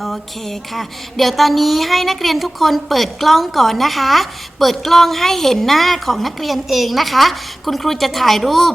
โอเคค่ะ เดี๋ยวตอนนี้ให้นักเรียนทุกคนเปิดกล้องก่อนนะคะ เปิดกล้องให้เห็นหน้าของนักเรียนเองนะคะ คุณครูจะถ่ายรูป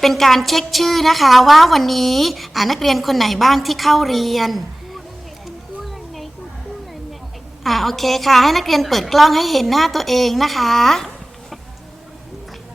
เป็นการเช็คชื่อนะคะว่าวันนี้อ่านักเรียนคนไหนบ้างที่เข้าเรียนคุณพูดยังไงคุณพูดยังไงอ่าโอเคค่ะ ให้นักเรียนเปิดกล้องให้เห็นหน้าตัวเองนะคะ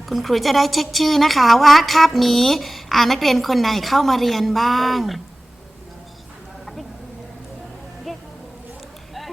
คุณครูจะได้เช็คชื่อนะคะว่าคาบนี้อ่านักเรียนคนไหนเข้ามาเรียนบ้าง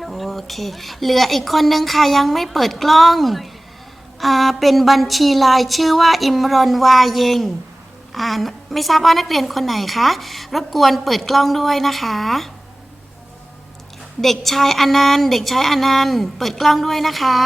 โอ เค เหลืออีกคนนึงค่ะยังไม่เปิดกล้องอ่าเป็นบัญชีรายชื่อว่าอิมรอนวาเยงอ่าไม่ทราบว่านักเรียนคนไหนคะ รบกวนเปิดกล้องด้วยนะคะ เด็กชายอนันต์ เด็กชายอนันต์ เปิดกล้องด้วยนะคะ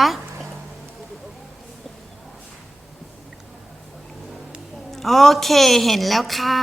โอเค เห็นแล้วค่ะ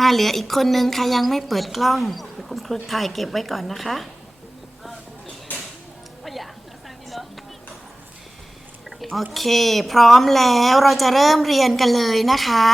อ่าเหลืออีกคนนึงค่ะยังไม่เปิดกล้องคุณครูถ่ายเก็บไว้ก่อนนะคะ โอเค พร้อมแล้วเราจะเริ่มเรียนกันเลยนะคะ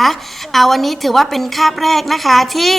เอาวันนี้ถือว่าเป็นคาบแรกนะคะที่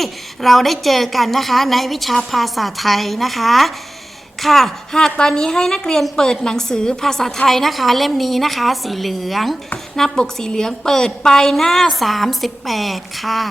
เราได้เจอกันนะคะ ในวิชาภาษาไทยนะคะค่ะหากตอนนี้ให้นักเรียนเปิดหนังสือภาษาไทยนะคะ เล่มนี้นะคะ สีเหลือง หน้าปกสีเหลืองเปิดไปหน้า 38 ค่ะ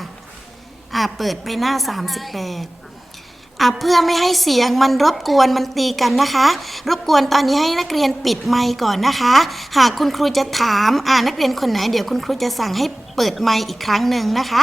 อ่าเปิดไปหน้า 38อะเพื่อไม่ให้เสียงมันรบกวนมันตีกันนะคะ รบกวนตอนนี้ให้นักเรียนปิดไมค์ก่อนนะคะ หากคุณครูจะถามอ่านักเรียนคนไหนเดี๋ยวคุณครูจะสั่งให้เปิดไมค์อีกครั้งหนึ่งนะคะ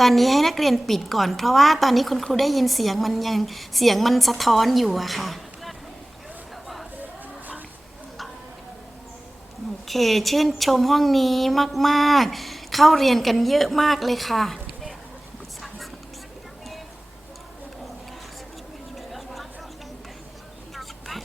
ตอนนี้ให้นักเรียนปิดก่อน เพราะว่าตอนนี้คุณครูได้ยินเสียงมันยังเสียงมันสะท้อนอยู่อะค่ะโอเค ชื่นชมห้องนี้มาก ๆ เข้าเรียนกันเยอะมากเลยค่ะ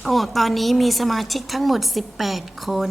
โอ้ ตอนนี้มีสมาชิกทั้งหมด 18 คน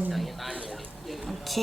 โอเค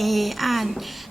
อ่าน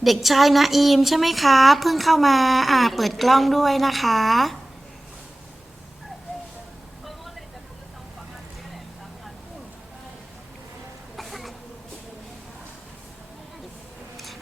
เด็กชายนาอีมใช่ไหมคะ เพิ่งเข้ามาอ่าเปิดกล้องด้วยนะคะ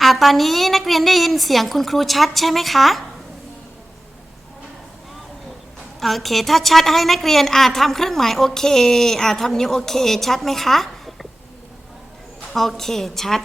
อ่าตอนนี้นักเรียนได้ยินเสียงคุณครูชัดใช่ไหมคะ โอเค ถ้าชัดให้นักเรียนอ่าทำเครื่องหมายโอเคอ่าทำนิ้วโอเค ชัดไหมคะ โอเค ชัด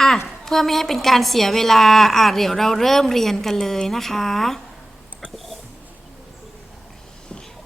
อะ เพื่อไม่ให้เป็นการเสียเวลา อ่าเดี๋ยวเราเริ่มเรียนกันเลยนะคะ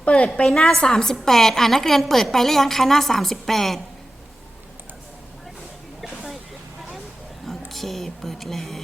เปิดไปหน้า 38 อ่านักเรียนเปิดไปหรือยังคะหน้า 38 โอเค เปิดแล้ว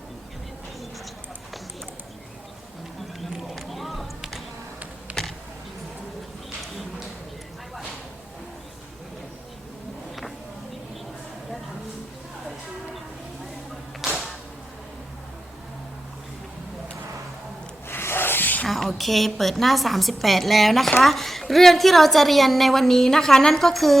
อ่าโอเค เปิดหน้า 38 แล้วนะคะ เรื่องที่เราจะเรียนในวันนี้นะคะ นั่นก็คือ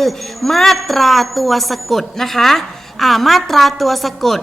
มาตราตัวสะกดนะคะอ่ามาตราตัวสะกด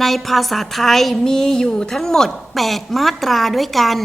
ในภาษาไทยมีอยู่ทั้งหมด 8 มาตราด้วยกัน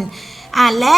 อ่าและ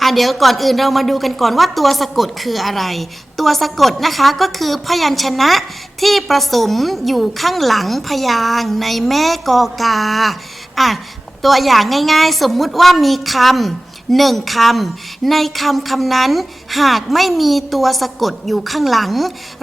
อ่าเดี๋ยวก่อนอื่นเรามาดูกันก่อนว่าตัวสะกดคืออะไร ตัวสะกดนะคะก็คือพยัญชนะที่ประสมอยู่ข้างหลังพยางในแม่กอกาอะตัวอย่างง่ายๆ สมมุติว่ามีคำ หนึ่งคำในคำคำนั้นหากไม่มีตัวสะกดอยู่ข้างหลัง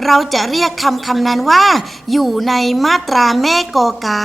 เราจะเรียกคำคำนั้นว่า อยู่ในมาตราแม่กอกา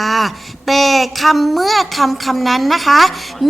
แต่คำเมื่อคำคำนั้นนะคะ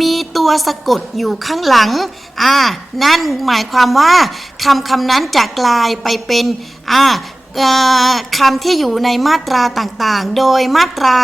มีตัวสะกดอยู่ข้างหลังอ่านั่นหมายความว่าคำคำนั้นจะกลายไปเป็นอ่า คำที่อยู่ในมาตราต่างๆ โดยมาตรา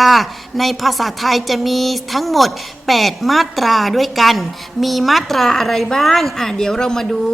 ในภาษาไทยจะมีทั้งหมด 8 มาตราด้วยกัน มีมาตราอะไรบ้าง อ่าเดี๋ยวเรามาดู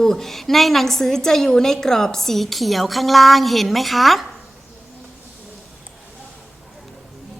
ในหนังสือจะอยู่ในกรอบสีเขียวข้างล่างเห็นไหมคะ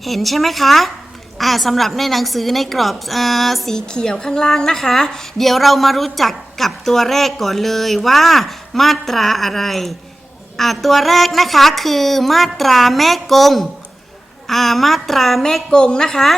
เห็นใช่ไหมคะอ่าสำหรับในหนังสือในกรอบอสีเขียวข้างล่างนะคะ เดี๋ยวเรามารู้จักกับตัวแรกก่อนเลยว่า มาตราอะไร ตัวแรกนะคะคือมาตราแม่กงมาตราแม่กงนะคะ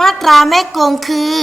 มาตราแม่กงคือ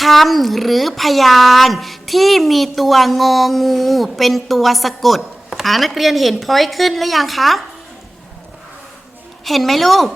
คำหรือพยานที่มีตัวงองูเป็นตัวสะกดนักเรียนเห็นพอยขึ้นหรือยังคะ เห็นไหมลูก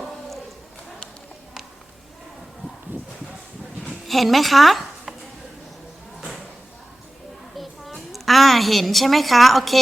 เห็นไหมคะ อ่าเห็นใช่ไหมคะโอเค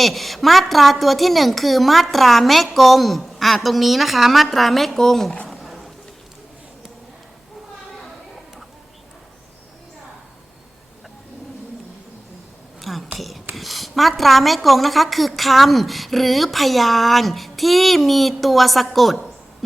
มาตราตัวที่หนึ่งคือมาตราแม่กงอ่าตรงนี้นะคะ มาตราแม่กงโอเคมาตราแม่กงนะคะคือคำหรือพยางที่มีตัวสะกด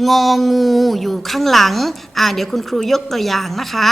งองูอยู่ข้างหลัง อ่าเดี๋ยวคุณครูยกตัวอย่างนะคะ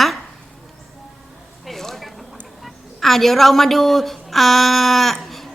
อ่าเดี๋ยวเรามาดู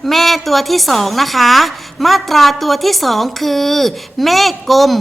แม่ตัวที่สองนะคะ มาตราตัวที่สองคือ แม่กลม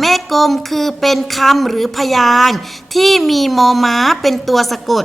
แม่กลมคือเป็นคำหรือพยาง ที่มีมอม้าเป็นตัวสะกด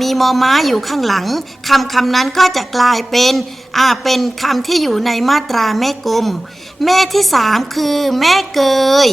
มีมอม้าอยู่ข้างหลังคำคำนั้นก็จะกลายเป็นเป็นคำที่อยู่ในมาตราแม่กลม แม่ที่สามคือแม่เกย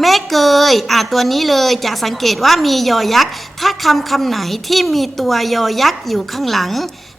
แม่เกยอ่าตัวนี้เลยจะสังเกตว่ามียอยักษ์ ถ้าคำคำไหนที่มีตัวยอยักษ์อยู่ข้างหลัง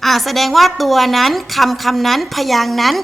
อ่าแสดงว่าตัวนั้นคำคำนั้นพยางนั้น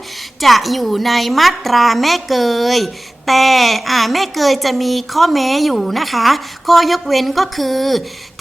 จะอยู่ในมาตราแม่เกย แต่อ่าแม่เกยจะมีข้อแม้อยู่นะคะ ข้อยกเว้นก็คือ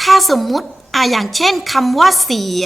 ถ้าสมมุติอ่าอย่างเช่นคำว่าเสีย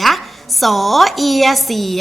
สอเอียเสีย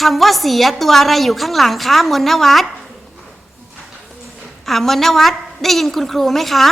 คำว่าเสียตัวอะไรอยู่ข้างหลังคะมนวัตอ่ามนวัตได้ยินคุณครูไหมคะ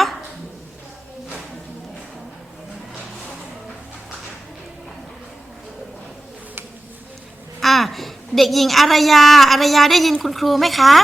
เด็กหญิงอารยา อารยาได้ยินคุณครูไหมคะ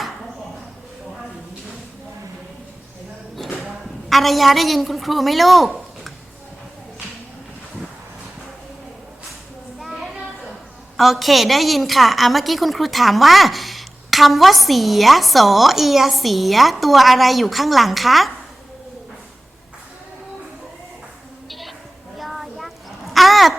อารยาได้ยินคุณครูไหมลูก โอเคได้ยินค่ะอะเมื่อกี้คุณครูถามว่าคำว่าเสียสอเอียเสียตัวอะไรอยู่ข้างหลังคะ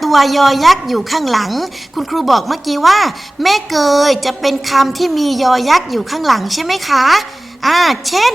ตัวยอยักษ์อยู่ข้างหลัง คุณครูบอกเมื่อกี้ว่า แม่เกยจะเป็นคำที่มียอยักษ์อยู่ข้างหลังใช่ไหมคะอ่าเช่น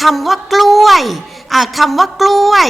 คำว่ากล้วยอ่าคำว่ากล้วย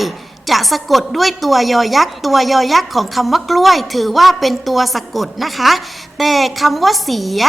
จะสะกดด้วยตัวยอยักษ์ตัวยอยักษ์ของคำว่ากล้วย ถือว่าเป็นตัวสะกดนะคะ แต่คำว่าเสีย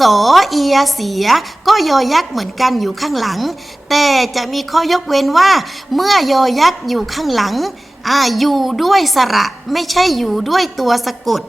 สอเอียเสีย ก็ยอยักษ์เหมือนกันอยู่ข้างหลัง แต่จะมีข้อยกเว้นว่า เมื่อยอยักษ์อยู่ข้างหลัง อ่าอยู่ด้วยสระไม่ใช่อยู่ด้วยตัวสะกด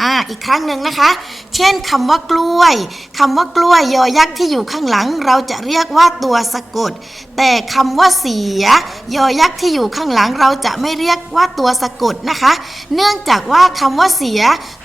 อ่าอีกครั้งหนึ่งนะคะ เช่นคำว่ากล้วยคำว่ากล้วยยอยักษ์ที่อยู่ข้างหลัง เราจะเรียกว่าตัวสะกด แต่คำว่าเสีย ยอยักษ์ที่อยู่ข้างหลัง เราจะไม่เรียกว่าตัวสะกดนะคะ เนื่องจากว่าคำว่าเสีย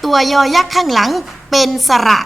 ตัวยอยักษ์ข้างหลังเป็นสระ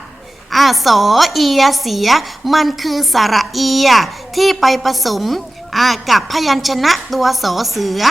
อ่าสอเอียเสีย มันคือสระเอียที่ไปผสมอ่ากับพยัญชนะตัวสอเสือ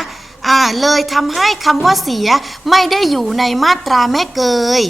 อ่าเลยทำให้คำว่าเสียไม่ได้อยู่ในมาตราแม่เกย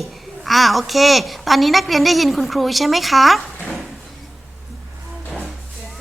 อ่าโอเค ตอนนี้นักเรียนได้ยินคุณครูใช่ไหมคะ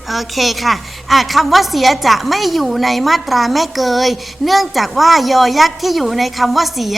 โอเคค่ะอะคำว่าเสียจะไม่อยู่ในมาตราแม่เกย เนื่องจากว่ายอยักษ์ที่อยู่ในคำว่าเสีย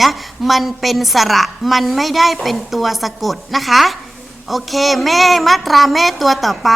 มันเป็นสระ มันไม่ได้เป็นตัวสะกดนะคะ โอเค แม่มาตราแม่ตัวต่อไป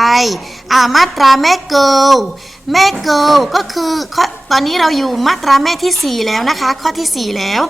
อ่ามาตราแม่เกิล แม่เกิลก็คือตอนนี้เราอยู่มาตราแม่ที่ 4 แล้วนะคะ ข้อที่ 4 แล้ว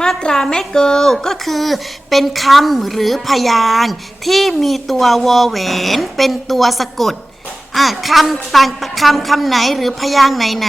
มาตราแม่เกิลก็คือ เป็นคำหรือพยางที่มีตัววอแหวน เป็นตัวสะกดะคำต่างคำคำไหนหรือพยางไหนไหน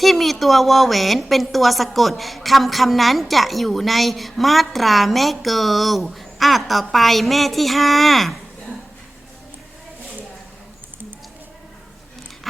ที่มีตัววอแหวนเป็นตัวสะกดคำคำนั้นจะอยู่ในมาตราแม่เกิลอะต่อไปแม่ที่ 5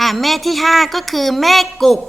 อะแม่ที่ห้าก็คือแม่กุก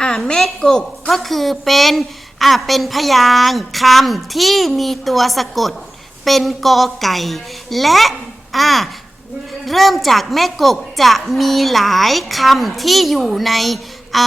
อะแม่กุกก็คือเป็นอะเป็นพยางค์คำที่มีตัวสะกด เป็นกอไก่ และอะเริ่มจากแม่กกจะมีหลายคำที่อยู่ใน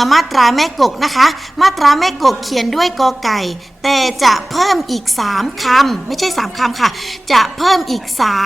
ามาตราแม่กกนะคะ มาตราแม่กกเขียนด้วยกอไก่ แต่จะเพิ่มอีก 3คำไม่ใช่ 3คำค่ะ จะเพิ่มอีก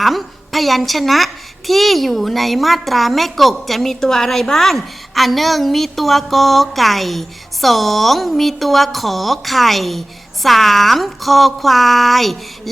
3 พยัญชนะ ที่อยู่ในมาตราแม่กกจะมีตัวอะไรบ้างอันหนึ่งมีตัวกอไก่สองมีตัวขอไข่สามคอควาย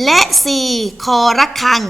และสี่คอระฆัง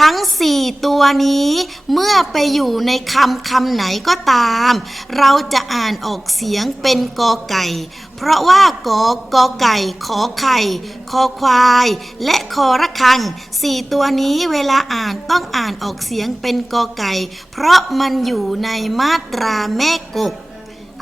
ทั้ง 4 ตัวนี้ เมื่อไปอยู่ในคำคำไหนก็ตาม เราจะอ่านออกเสียงเป็นกอไก่ เพราะว่ากอกอไก่ ขอไข่ คอควาย และคอระฆัง 4 ตัวนี้เวลาอ่านต้องอ่านออกเสียงเป็นกอไก่ เพราะมันอยู่ในมาตราแม่กก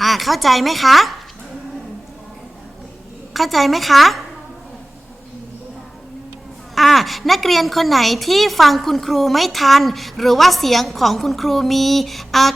อ่าเข้าใจไหมคะ เข้าใจไหมคะ อ่านักเรียนคนไหนที่ฟังคุณครูไม่ทัน หรือว่าเสียงของคุณครูมี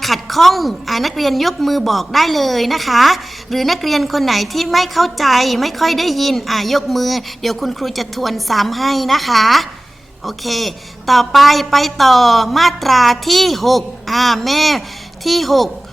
ขัดข้องอนักเรียนยกมือบอกได้เลยนะคะ หรือนักเรียนคนไหนที่ไม่เข้าใจไม่ค่อยได้ยินยกมือ เดี๋ยวคุณครูจะทวนซ้ำให้นะคะโอเค ต่อไปไปต่อมาตราที่6อ่าแม่ที่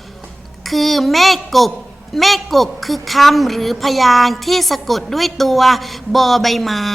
6 คือแม่กบ แม่กบคือคำหรือพยางค์ที่สะกดด้วยตัวบอใบไม้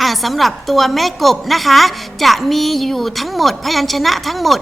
อ่าสำหรับตัวแม่กบนะคะ จะมีอยู่ทั้งหมดพยัญชนะทั้งหมด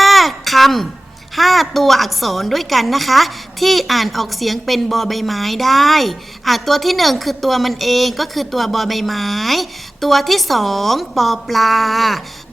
5คำ5ตัวอักษรด้วยกันนะคะ ที่อ่านออกเสียงเป็นบอใบไม้ได้อ่าตัวที่หนึ่งคือตัวมันเองก็คือตัวบอใบไม้ ตัวที่สองปอปลา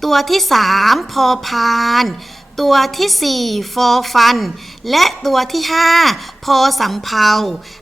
ตัวที่สามพอพาน ตัวที่ 4 ฟอฟัน และตัวที่ 5 พอสำเพา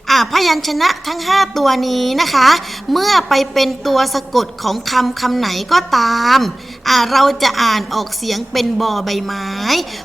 อ่าพยัญชนะทั้ง 5 ตัวนี้นะคะ เมื่อไปเป็นตัวสะกดของคำคำไหนก็ตามอ่าเราจะอ่านออกเสียงเป็นบอใบไม้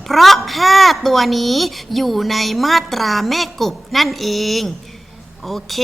เพราะ 5 ตัวนี้อยู่ในมาตราแม่กบนั่นเองโอเค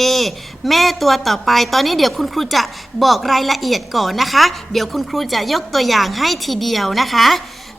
แม่ตัวต่อไปตอนนี้เดี๋ยวคุณครูจะบอกรายละเอียดก่อนนะคะ เดี๋ยวคุณครูจะยกตัวอย่างให้ทีเดียวนะคะ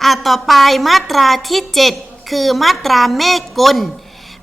อะต่อไปมาตราที่ 7 คือมาตราแม่กล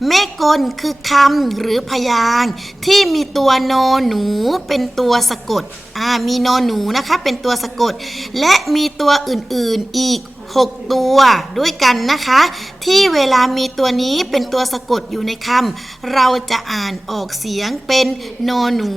แม่กลคือคำหรือพยางที่มีตัวนอหนูเป็นตัวสะกดอ่ามีนอหนูนะคะเป็นตัวสะกด และมีตัวอื่นๆอีก 6 ตัวด้วยกันนะคะ ที่เวลามีตัวนี้เป็นตัวสะกดอยู่ในคำเราจะอ่านออกเสียงเป็นนหนู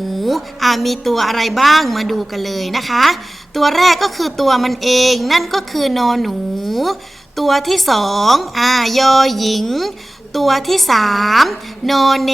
อ่ามีตัวอะไรบ้างมาดูกันเลยนะคะ ตัวแรกก็คือตัวมันเองนั่นก็คือนอหนู ตัวที่สองอ่ายอหญิง ตัวที่สามนอเน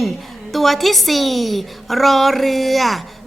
น ตัวที่สี่รอเรือ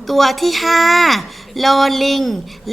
ตัวที่ห้า ลอลิง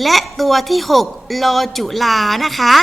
และตัวที่หกลอจุลานะคะ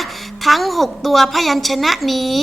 ทั้งหกตัวพยัญชนะนี้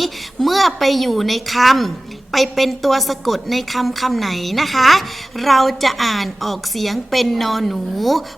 เมื่อไปอยู่ในคำไปเป็นตัวสะกดในคำคำไหนนะคะ เราจะอ่านออกเสียงเป็นนอหนู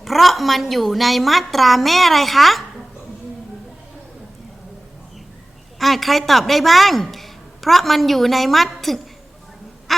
เพราะมันอยู่ในมาตราแม่อะไรคะอ่าใครตอบได้บ้าง เพราะมันอยู่ในมัดถึง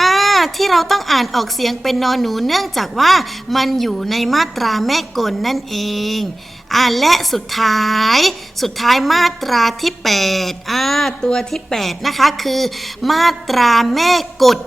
อาที่เราต้องอ่านออกเสียงเป็นนอนหนูเนื่องจากว่ามันอยู่ในมาตราแม่กลนั่นเองอ่าและสุดท้ายสุดท้ายมาตราที่8อ่าตัวที่ 8 นะคะ คือมาตราแม่กฎ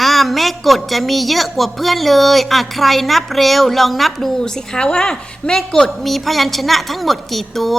อ่าแม่กฎจะมีเยอะกว่าเพื่อนเลยอ่าใครนับเร็วลองนับดูสิคะว่า แม่กฎมีพยัญชนะทั้งหมดกี่ตัว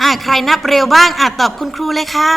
อ่าใครนับเร็วบ้างอ่าตอบคุณครูเลยค่ะ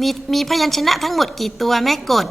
มีมีพยัญชนะทั้งหมดกี่ตัวแม่กด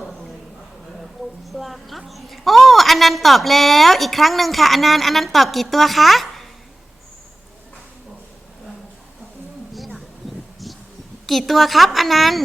ตัวครับโอ้อันนันต์ตอบแล้วอีกครั้งหนึ่งค่ะอันนันต์อันนันต์ตอบกี่ตัวคะกี่ตัวครับอันนันต์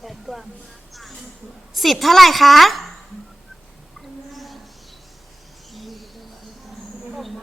แต่ตัวสิบเท่าไหร่คะ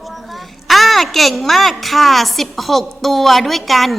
ตัวครับ อ่าเก่งมากค่ะ 16 ตัวด้วยกัน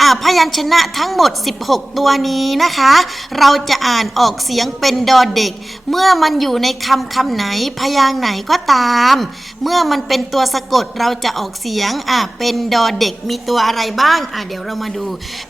อ่าพยัญชนะทั้งหมด 16 ตัวนี้นะคะ เราจะอ่านออกเสียงเป็นดอเด็ก เมื่อมันอยู่ในคำคำไหนพยางค์ไหนก็ตาม เมื่อมันเป็นตัวสะกดเราจะออกเสียงอ่าเป็นดอเด็กมีตัวอะไรบ้างอ่าเดี๋ยวเรามาดู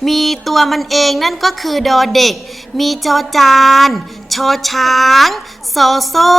มีตัวมันเองนั่นก็คือดอเด็ก มีจอจาน ชอช้าง ซอโซ่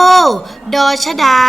ดอชดา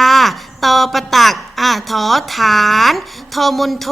ตอประตักอ่าทอฐาน ทอมนโท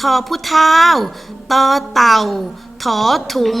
ทอผู้เท่าตอเต่า ถอถุง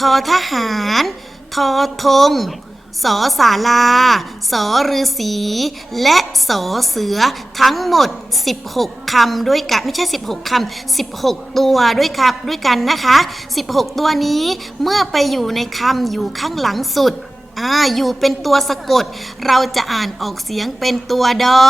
ทอทหาร ทอธงสอสาลา สอฤาษี และสอเสือทั้งหมด 16คำด้วยกันไม่ใช่ 16คำ16 ตัวด้วยครับด้วยกันนะคะ 16 ตัวนี้เมื่อไปอยู่ในคำอยู่ข้างหลังสุด อ่าอยู่เป็นตัวสะกด เราจะอ่านออกเสียงเป็นตัวดอ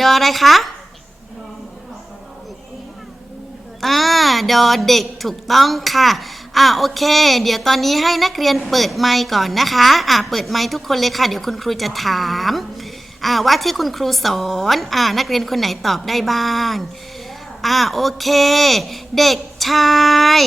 ดออะไรคะอ่าดอเด็กถูกต้องค่ะอ่าโอเค เดี๋ยวตอนนี้ให้นักเรียนเปิดไมค์ก่อนนะคะอ่าเปิดไมค์ทุกคนเลยค่ะ เดี๋ยวคุณครูจะถามอ่าว่าที่คุณครูสอนอ่านักเรียนคนไหนตอบได้บ้างอ่าโอเค เด็กชาย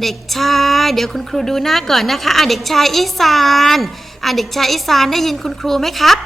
เด็กชาย เดี๋ยวคุณครูดูหน้าก่อนนะคะอ่าเด็กชายอีสานอ่าเด็กชายอีสานได้ยินคุณครูไหมครับ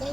ได้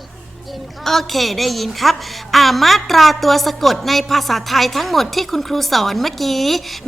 ยินครับ โอเคได้ยินครับอ่ามาตราตัวสะกดในภาษาไทยทั้งหมดที่คุณครูสอนเมื่อกี้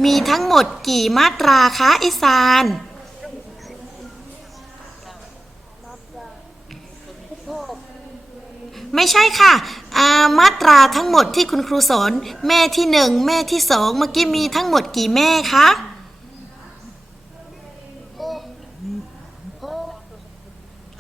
มีทั้งหมดกี่มาตราคะอิสานมาตราสิบหกไม่ใช่ค่ะอ่า มาตราทั้งหมดที่คุณครูสอน แม่ที่หนึ่งแม่ที่สองเมื่อกี้มีทั้งหมดกี่แม่คะหกหก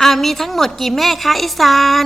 อ่ามีทั้งหมดกี่แม่คะอิซาน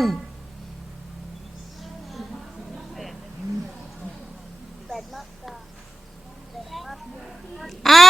แปดมาตราแปดมาตรา อ่า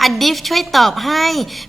อดิฟช่วยตอบให้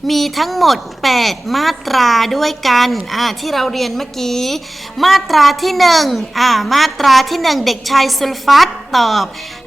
มีทั้งหมด 8 มาตราด้วยกัน อ่า ที่เราเรียนเมื่อกี้ มาตราที่หนึ่งอ่า มาตราที่หนึ่งเด็กชายซุลฟัตตอบ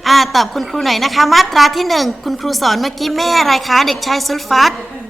อ่า ตอบคุณครูหน่อยนะคะ มาตราที่หนึ่งคุณครูสอนเมื่อกี้แม่อะไรคะ เด็กชายซุลฟัตเข้ามา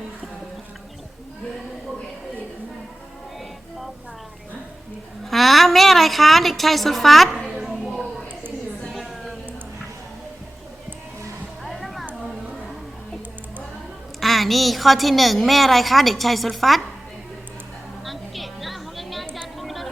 ฮะแม่อะไรคะ เด็กชายซุลฟัต อ่านี่ข้อที่หนึ่งแม่อะไรคะเด็กชายซุลฟัตอังกฤษนะเขาเรียกงานจัดทุกเรื่อง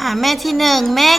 อ่าแม่ที่หนึ่งแม่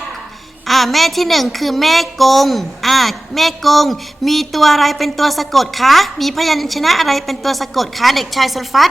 อ่าแม่ที่หนึ่งคือแม่กงอ่าแม่กง มีตัวอะไรเป็นตัวสะกดคะมีพยัญชนะอะไรเป็นตัวสะกดคะเด็กชายสุลฟัต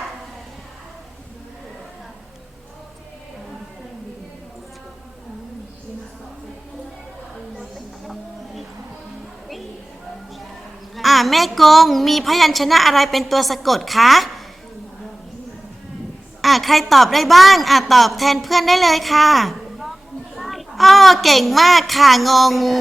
แม่กงมีพยัญชนะอะไรเป็นตัวสะกดคะอ่าใครตอบได้บ้างอ่าตอบแทนเพื่อนได้เลยค่ะอ้อเก่งมากค่ะงองู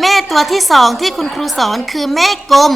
แม่ตัวที่สองที่คุณครูสอนคือแม่กลม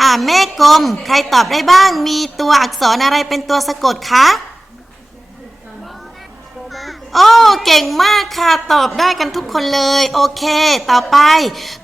อ่าแม่กลม ใครตอบได้บ้าง มีตัวอักษรอะไรเป็นตัวสะกดคะ โอ้เก่งมากค่ะตอบได้กันทุกคนเลย โอเค ต่อไป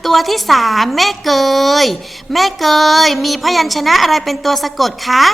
ตัวที่สามแม่เกย แม่เกย มีพยัญชนะอะไรเป็นตัวสะกดคะ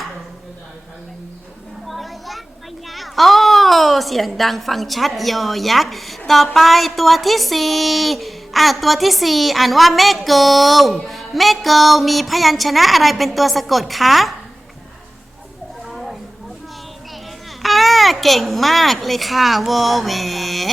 โอ้เสียงดังฟังชัดยอยักษ์ต่อไปตัวที่สี่อ่าตัวที่สี่อ่านว่าแม่เกิลแม่เกิลมีพยัญชนะอะไรเป็นตัวสะกดคะาเก่งมากเลยค่ะ วอแหว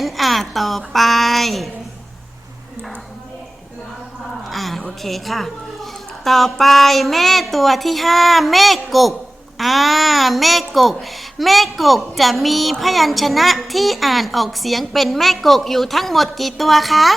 น อ่าต่อไป อ่าโอเคค่ะ ต่อไปแม่ตัวที่ห้าแม่กกอ่าแม่กก แม่กกจะมีพยัญชนะที่อ่านออกเสียงเป็นแม่กกอยู่ทั้งหมดกี่ตัวคะ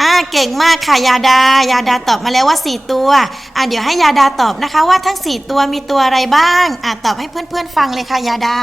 อ่าเก่งมากค่ะยาดา ยาดาตอบมาแล้วว่า 4 ตัวอ่าเดี๋ยวให้ยาดาตอบนะคะ ว่าทั้ง 4 ตัวมีตัวอะไรบ้างอ่าตอบให้เพื่อนๆฟังเลยค่ะยาดา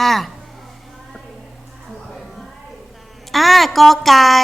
อ่ากอไก่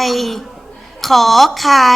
ขอไข่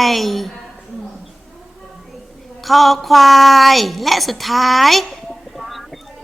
คอควาย และสุดท้าย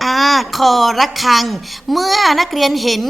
อาคอระคัง เมื่อนักเรียนเห็น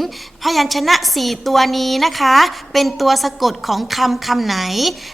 พยัญชนะ4ตัวนี้นะคะ เป็นตัวสะกดของคำคำไหน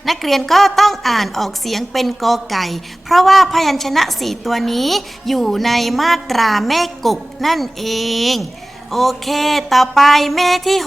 นักเรียนก็ต้องอ่านออกเสียงเป็นกอไก่ เพราะว่าพยัญชนะ4ตัวนี้อยู่ในมาตราแม่กบนั่นเอง โอเค ต่อไปแม่ที่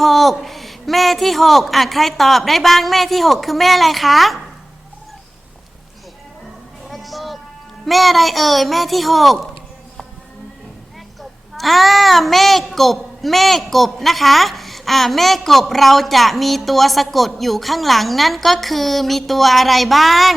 6แม่ที่6อะใครตอบได้บ้างแม่ที่6คือแม่อะไรคะแม่กบแม่อะไรเอ่ยแม่ที่หกแม่กบ อ่าแม่กบ แม่กบนะคะอ่าแม่กบเราจะมีตัวสะกดอยู่ข้างหลังนั่นก็คือมีตัวอะไรบ้าง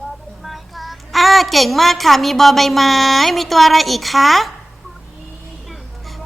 บอใบไม้ครับอ่าเก่งมากค่ะมีบอใบไม้ มีตัวอะไรอีกคะ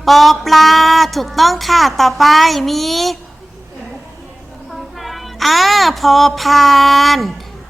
ปอปลาถูกต้องค่ะต่อไปมีอ่าพอพาน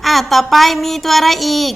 อ่าต่อไปมีตัวอะไรอีก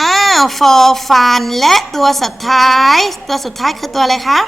อ้าวฟอฟันและตัวสุดท้าย ตัวสุดท้ายคือตัวอะไรคะ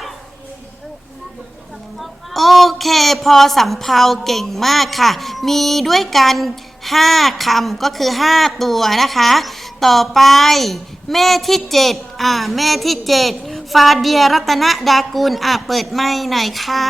โอเค พอสำเพาเก่งมากค่ะ มีด้วยกัน 5คำก็คือ 5 ตัวนะคะ ต่อไป แม่ที่ 7 อ่า แม่ที่ 7 ฟาเดียรัตนดากุล อ่าเปิดไม้หน่อยค่ะ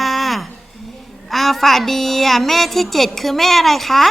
อ่า ฟาเดีย แม่ที่ 7 คือแม่อะไรคะ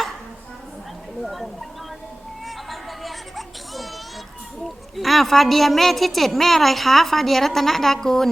อ่าฟาเดียแม่ที่7แม่อะไรคะ ฟาเดียรัตนดากุล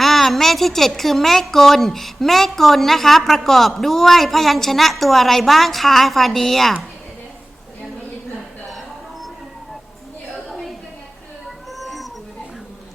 อ่าแม่ที่7คือแม่กล แม่กลนะคะ ประกอบด้วยพยัญชนะตัวอะไรบ้างคะฟาเดีย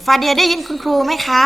ฟาเดียได้ยินคุณครูไหมคะ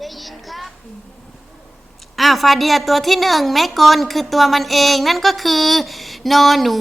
ได้ยินครับอ่าฟาเดียตัวที่หนึ่งแม่กลคือตัวมันเองนั่นก็คือ นอหนู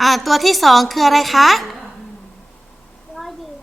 อ่า ตัวที่สองคืออะไรคะยอหญิง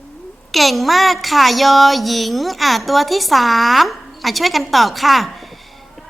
เก่งมากค่ะ ยอหญิง อ่า ตัวที่สามอ่าช่วยกันตอบค่ะ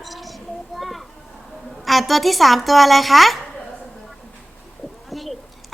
ชื่อว่าอ่า ตัวที่สามตัวอะไรคะ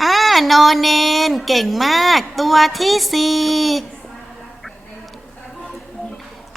อ่า นอเนน เก่งมาก ตัวที่สี่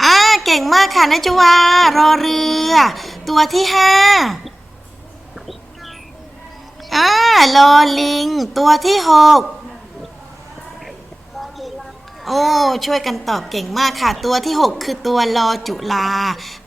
อ่า เก่งมากค่ะนัจวารอเรือ ตัวที่ห้า อ่าลอลิง ตัวที่หกโอ้ ช่วยกันตอบเก่งมากค่ะ ตัวที่ 6 คือตัวลอจุลา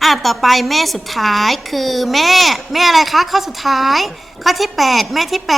อะ ต่อไปแม่สุดท้ายคือแม่ แม่อะไรคะ ข้อสุดท้าย ข้อที่ 8 แม่ที่ 8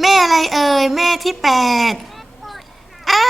แม่อะไรเอ่ย แม่ที่ 8 อ่า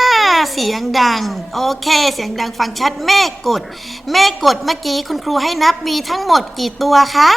เสียงดัง โอเค เสียงดังฟังชัด แม่กด แม่กดเมื่อกี้คุณครูให้นับมีทั้งหมดกี่ตัวคะ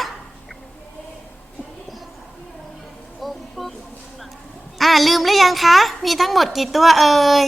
อ่าลืมหรือยังคะ มีทั้งหมดกี่ตัวเอ่ย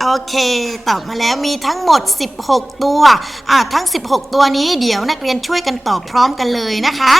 โอเค ตอบมาแล้วมีทั้งหมด 16 ตัว อ่าทั้ง 16 ตัวนี้เดี๋ยวนักเรียนช่วยกันตอบพร้อมกันเลยนะคะ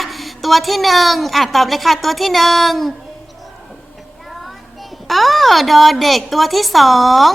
ตัวที่หนึ่งอ่าตอบเลยค่ะตัวที่หนึ่งเออดอเด็กตัวที่สอง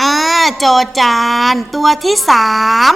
อ่าจอจานตัวที่สาม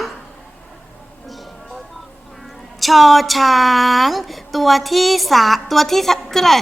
ชอช้าง ตัวที่สาตัวที่เท่าคืออะไร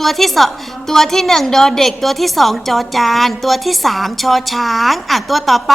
ตัวที่สตัวที่หนึ่งดอเด็ก ตัวที่สองจอจาน ตัวที่สามชอช้างอะตัวต่อไป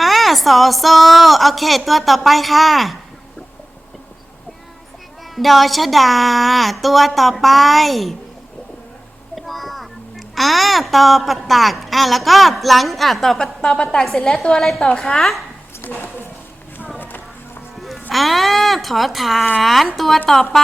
อ่าสอโซโอเค ตัวต่อไปค่ะ ดอชดา ตัวต่อไปว่าอ่าตอปะตักอ่าแล้วก็หลังอ่าต่อปะตอปะตักเสร็จแล้วตัวอะไรต่อคะ อ่าถอฐานตัวต่อไป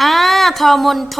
อ่าทอมนโท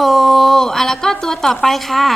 อ่าแล้วก็ตัวต่อไปค่ะ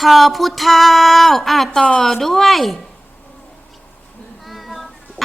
ทอพุเท้าอ่าต่อด้วย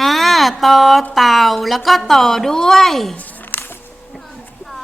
อ่าต่อเต่าแล้วก็ต่อด้วยขอ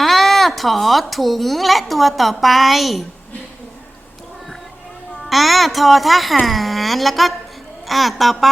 อ่าถอถุงและตัวต่อไป อ่าทอทหารแล้วก็อ่าต่อไป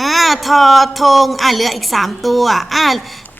อ่าทอธงอ่าเหลืออีกสามตัวอ่า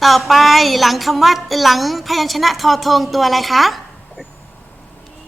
ต่อไปหลังคำว่าหลังพยัญชนะทอธงตัวอะไรคะ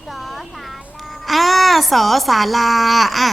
สอสาราอ่าสอสาลาอ่า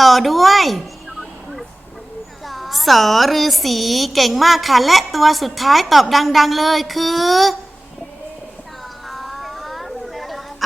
ต่อด้วยสอสอฤาษีเก่งมากค่ะ และตัวสุดท้ายตอบดัง ๆ เลยคือ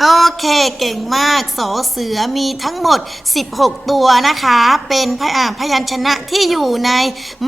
โอเคเก่งมากสอเสือมีทั้งหมด 16 ตัวนะคะ เป็นพอ่าพยัญชนะที่อยู่ใน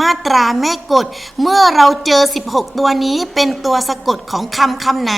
มาตราแม่กฎ เมื่อเราเจอ 16 ตัวนี้เป็นตัวสะกดของคำคำไหน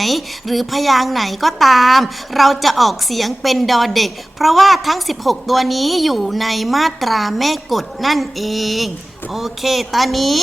หรือพยางค์ไหนก็ตาม เราจะออกเสียงเป็นดอเด็ก เพราะว่าทั้ง 16 ตัวนี้อยู่ในมาตราแม่กฎนั่นเอง โอเค ตอนนี้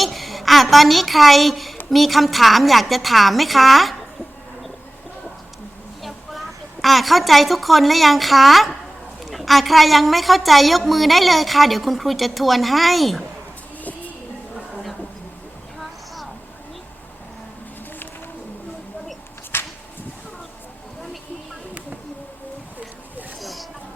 อะตอนนี้ใครมีคำถามอยากจะถามไหมคะ อ่าเข้าใจทุกคนหรือยังคะอ่าใครยังไม่เข้าใจยกมือได้เลยค่ะ เดี๋ยวคุณครูจะทวนให้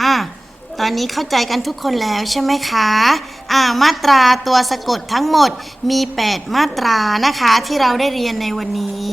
อ่าตอนนี้เข้าใจกันทุกคนแล้วใช่ไหมคะอ่ามาตราตัวสะกดทั้งหมดมี 8 มาตรานะคะที่เราได้เรียนในวันนี้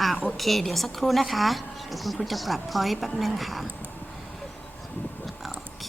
อ่าโอเค เดี๋ยวสักครู่นะคะเดี๋ยวคุณครูจะปรับพอยต์แป๊บนึงค่ะ โอเค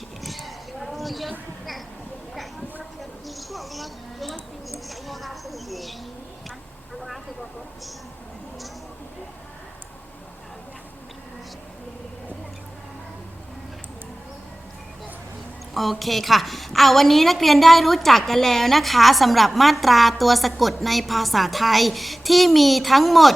โอเคค่ะอ่าวันนี้นักเรียนได้รู้จักกันแล้วนะคะสำหรับมาตราตัวสะกดในภาษาไทยที่มีทั้งหมด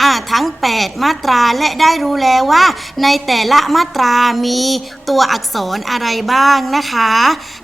อ่าทั้ง 8 มาตราและได้รู้แล้วว่า ในแต่ละมาตรามีตัวอักษรอะไรบ้างนะคะ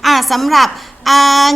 อ่าสำหรับ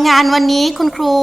งานวันนี้คุณครู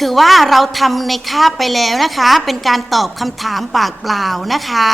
ถือว่าเราทำในคาบไปแล้วนะคะ เป็นการตอบคำถามปากเปล่านะคะ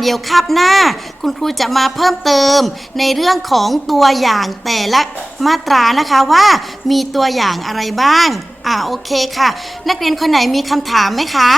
เดี๋ยวคาบหน้า คุณครูจะมาเพิ่มเติมในเรื่องของตัวอย่างแต่ละมาตรานะคะว่ามีตัวอย่างอะไรบ้างอะโอเคค่ะ นักเรียนคนไหนมีคำถามไหมคะ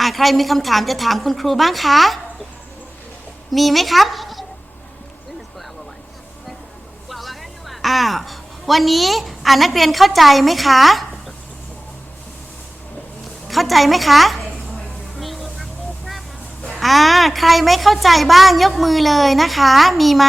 อะใครมีคำถามจะถามคุณครูบ้างคะ มีไหมครับอ่าวันนี้อ่านักเรียนเข้าใจไหมคะ เข้าใจไหมคะ อ่า ใครไม่เข้าใจบ้างยกมือเลยนะคะ มีไหม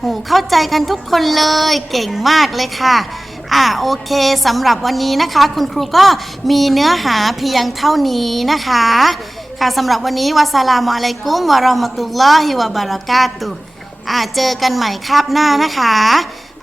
โหเข้าใจกันทุกคนเลย เก่งมากเลยค่ะ อ่าโอเคสำหรับวันนี้นะคะ คุณครูก็มีเนื้อหาเพียงเท่านี้นะคะ ค่ะสำหรับวันนี้วัสลามุอะลัยกุมวะเราะมะตุลลอฮิวะบะเราะกาตุอ่าเจอกันใหม่คาบหน้านะคะ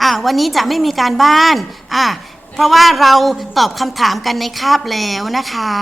อ่าวันนี้จะไม่มีการบ้านอ่าเพราะว่าเราตอบคำถามกันในคาบแล้วนะคะ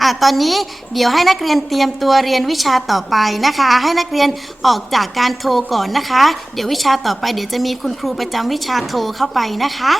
อะตอนนี้เดี๋ยวให้นักเรียนเตรียมตัวเรียนวิชาต่อไปนะคะ ให้นักเรียนออกจากการโทรก่อนนะคะ เดี๋ยววิชาต่อไปเดี๋ยวจะมีคุณครูประจำวิชาโทรเข้าไปนะคะ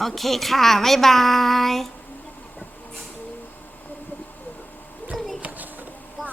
โอเคค่ะ บ๊ายบาย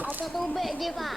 อาจจะเบะดีป่ะ